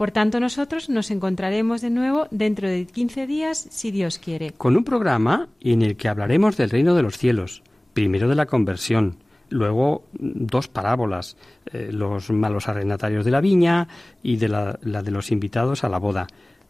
Por tanto, nosotros nos encontraremos de nuevo dentro de 15 días, si Dios quiere. Con un programa en el que hablaremos del reino de los cielos, primero de la conversión, Luego, dos parábolas, eh, los malos arrendatarios de la viña y de la, la de los invitados a la boda.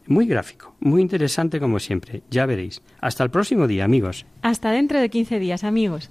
Muy gráfico, muy interesante como siempre, ya veréis. Hasta el próximo día, amigos. Hasta dentro de 15 días, amigos.